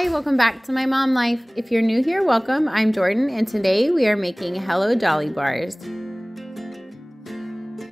Hi, welcome back to My Mom Life. If you're new here, welcome. I'm Jordan, and today we are making Hello Dolly bars.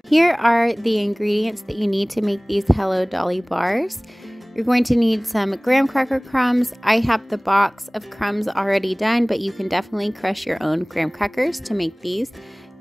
Here are the ingredients that you need to make these Hello Dolly bars. You're going to need some graham cracker crumbs. I have the box of crumbs already done, but you can definitely crush your own graham crackers to make these.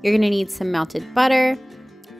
You're going to need some melted butter,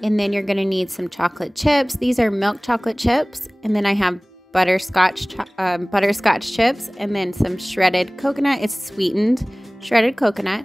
and then you're going to need some chocolate chips. These are milk chocolate chips, and then I have butterscotch um, butterscotch chips, and then some shredded coconut. It's sweetened shredded coconut.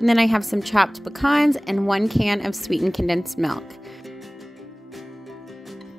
And then I have some chopped pecans and one can of sweetened condensed milk.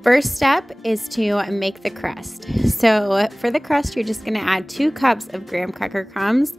First step is to make the crust. So for the crust, you're just gonna add two cups of graham cracker crumbs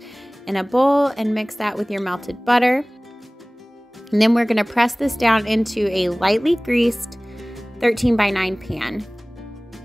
in a bowl and mix that with your melted butter. And then we're gonna press this down into a lightly greased 13 by 9 pan.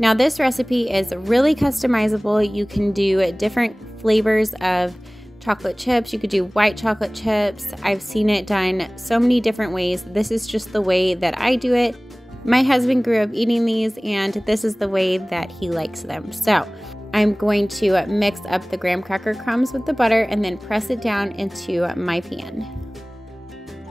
Now this recipe is really customizable. You can do different flavors of chocolate chips. You could do white chocolate chips. I've seen it done so many different ways. This is just the way that I do it. My husband grew up eating these, and this is the way that he likes them. So I'm going to mix up the graham cracker crumbs with the butter and then press it down into my pan.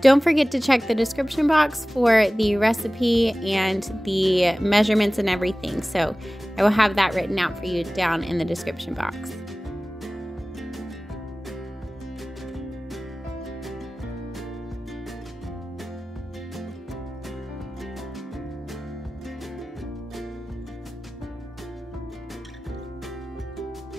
Don't forget to check the description box for the recipe and the measurements and everything. So I will have that written out for you down in the description box.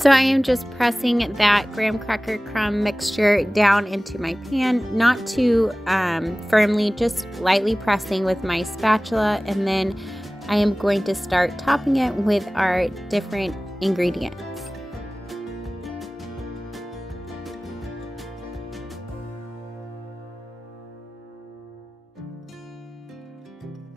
So I am just pressing that graham cracker crumb mixture down into my pan, not too um, firmly, just lightly pressing with my spatula. And then I am going to start topping it with our different ingredients.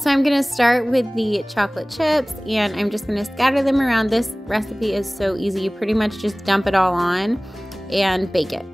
So I'm gonna start with the chocolate chips and I'm just gonna scatter them around. This recipe is so easy. You pretty much just dump it all on and bake it.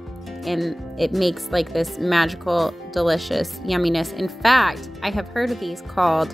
And it makes like this magical, delicious yumminess. In fact, I have heard of these called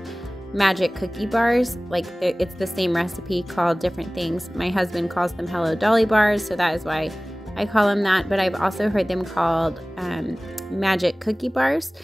magic cookie bars. Like it's the same recipe called different things. My husband calls them Hello Dolly bars, so that is why I call them that. But I've also heard them called um, magic cookie bars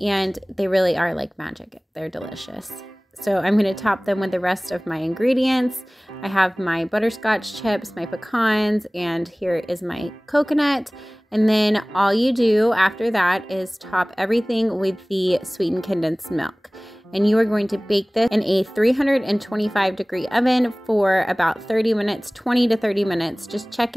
and they really are like magic. They're delicious. So I'm going to top them with the rest of my ingredients. I have my butterscotch chips, my pecans, and here is my coconut. And then all you do after that is top everything with the sweetened condensed milk and you are going to bake this in a 325 degree oven for about 30 minutes 20 to 30 minutes just check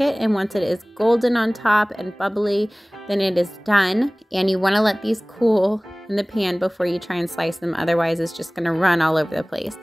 it and once it is golden on top and bubbly then it is done and you want to let these cool in the pan before you try and slice them. Otherwise it's just going to run all over the place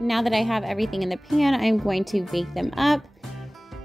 now that I have everything in the pan, I'm going to bake them up.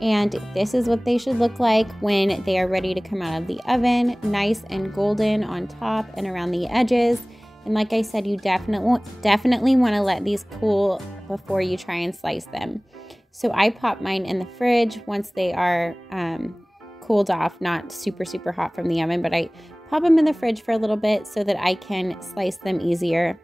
And this is what they should look like when they are ready to come out of the oven. Nice and golden on top and around the edges. And like I said, you definitely definitely want to let these cool before you try and slice them. So I pop mine in the fridge once they are um, cooled off, not super, super hot from the oven, but I pop them in the fridge for a little bit so that I can slice them easier.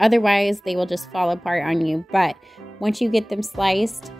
Otherwise, they will just fall apart on you. But once you get them sliced,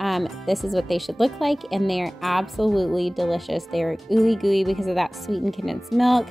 um, this is what they should look like, and they're absolutely delicious. They're ooey gooey because of that sweetened condensed milk,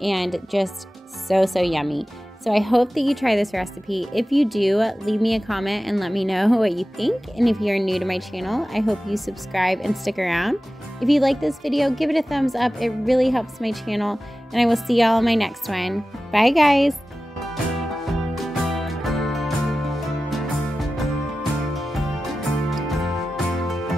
and just so, so yummy. So I hope that you try this recipe. If you do, leave me a comment and let me know what you think. And if you're new to my channel, I hope you subscribe and stick around. If you like this video, give it a thumbs up. It really helps my channel. And I will see y'all in my next one. Bye, guys.